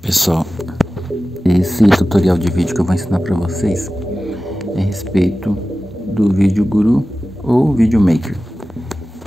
Pessoal, esse tutorial de vídeo que eu vou ensinar para vocês é a respeito do vídeo guru ou vídeo maker.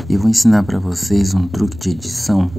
E vou ensinar para vocês um truque de edição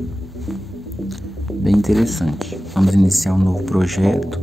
bem interessante. Vamos iniciar um novo projeto.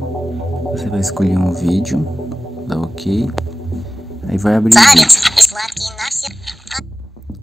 Você vai escolher um vídeo, dá OK. Aí vai abrir.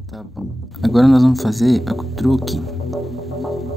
Tá bom. Agora nós vamos fazer o truque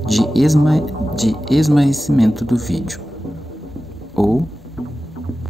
de, esma de esmaecimento do vídeo. Ou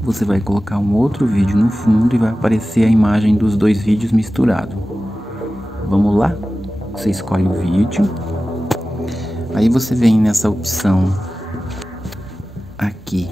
você vai colocar um outro vídeo no fundo e vai aparecer a imagem dos dois vídeos misturado. Vamos lá? Você escolhe o vídeo. Aí você vem nessa opção aqui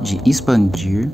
de expandir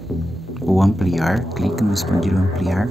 ou ampliar, clica no expandir ou ampliar.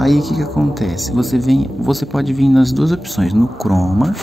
Aí o que, que acontece? Você vem, você pode vir nas duas opções, no chroma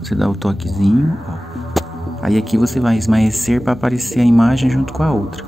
você dá o toquezinho, ó. Aí aqui você vai esmaecer para aparecer a imagem junto com a outra.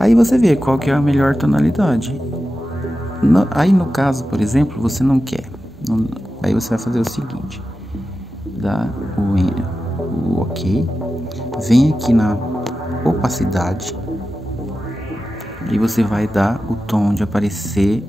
Aí você vê qual que é a melhor tonalidade. No, aí no caso, por exemplo, você não quer. Não, aí você vai fazer o seguinte. Dá o, o OK. Vem aqui na opacidade. E você vai dar o tom de aparecer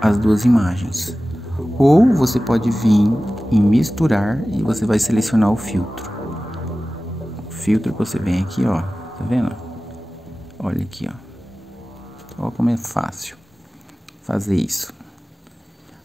as duas imagens. Ou você pode vir em misturar e você vai selecionar o filtro. O filtro você vem aqui, ó, tá vendo? Olha aqui, ó. Olha como é fácil fazer isso.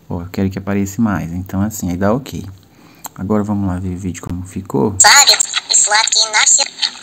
Ó, eu quero que apareça mais, então assim, aí dá ok. Agora vamos lá ver o vídeo como ficou.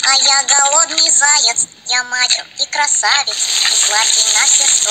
А я голодный заяц, я мачо и красавец, и сладкий на все сто.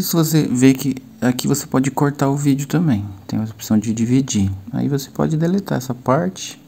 Se você vê que aqui você pode cortar o vídeo também, tem a opção de dividir. Aí você pode deletar essa parte.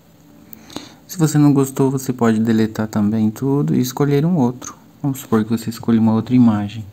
Se você não gostou, você pode deletar também tudo e escolher um outro. Vamos supor que você escolha uma outra imagem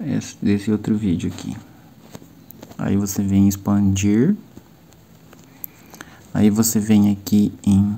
esse, desse outro vídeo aqui. Aí você vem em expandir. Aí você vem aqui em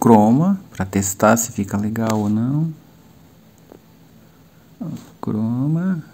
chroma para testar se fica legal ou não. Chroma.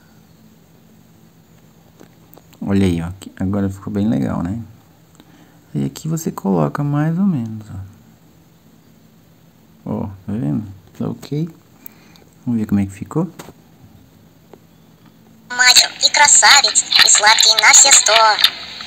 Olha aí, ó. Agora ficou bem legal, né? E aqui você coloca mais ou menos, ó. Ó, tá vendo? Tá ok. Vamos ver como é que ficou. Мачо и красавец, и сладкий на все сто.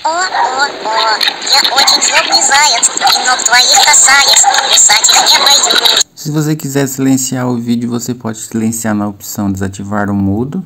О, о, о, я очень злобный заяц, и ног твоих касаясь, кусать их не боюсь. Se você quiser silenciar o vídeo, você pode silenciar na opção desativar o mudo.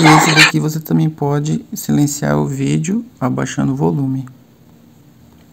E esse daqui você também pode silenciar o vídeo abaixando o volume.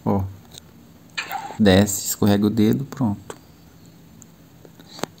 Ó desce, escorrega o dedo, pronto.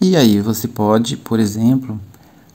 E aí você pode, por exemplo,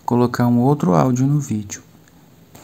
colocar um outro áudio no vídeo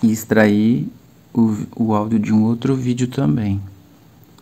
e extrair o, o áudio de um outro vídeo também.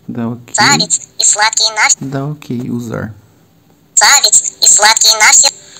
Dá ok. Dá ok usar.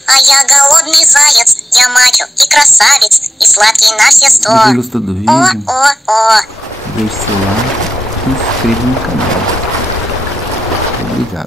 А я голодный заяц, я мачо и красавец, и сладкий на все сто. О-о-о. Deixe seu like e inscreva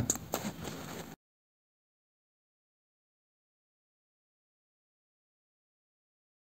no